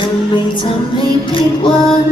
จะไม่ทำให้ผิดหวัง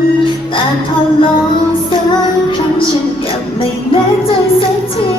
แต่พอลองสักครั้งฉันกลับไม่แน่ใจสักที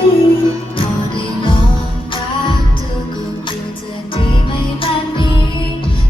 พอได้ลองรักเธอก็ดูจะดีไม่แบบนี้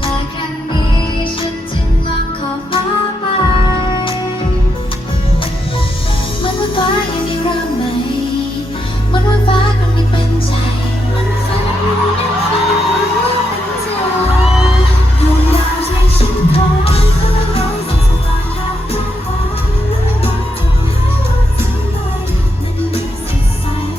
และครั้งนี้ฉันจึงลองขอฟ้าไปเหมือนว่าฟ้ายังมีรักไหมเหมือนว่าฟ้าคงไม่เป็นใจมือนฟ้า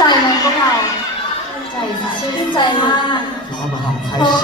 ใจไหมพวกเราชื่นใจค่ะชื่นใจมาก 我们好开心，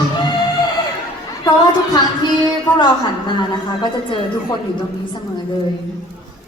เพราะว่าทุกครั้งที่พวกเราหันมานะคะ ก็จะเจอทุกคนอยู่ตรงนี้เสมอเลย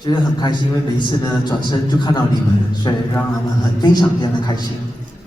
觉得很开心，因为每一次呢转身就看到你们，所以让他们很非常非常的开心。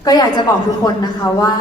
ก็อยากจะบอกทุกคนนะคะว่า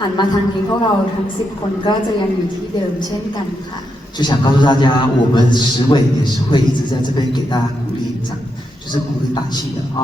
หันมาทางนี้พวกเราทั้ง 10 คนก็จะยังอยู่ที่เดิมเช่นกันค่ะ 就想告诉大家，我们十位也是会一直在这边给大家鼓励，这样就是鼓励打气的啊、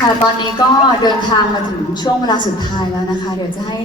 ค่ะตอนนี้ก็เดินทางมาถึงช่วงเวลาสุดท้ายแล้วนะคะ เดี๋ยวจะให้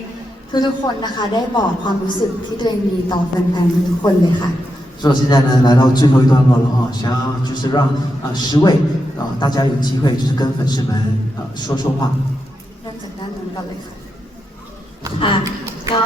ทุกๆคนนะคะได้บอกความรู้สึกที่ตัวเองมีต่อแฟนๆทุกคนเลยค่ะ 所以我现在呢来到最后一段落了哈，想要就是让呃十位呃大家有机会就是跟粉丝们呃说说话。 เริ่มจากด้านนู้นก่อนเลยค่ะ ค่ะก็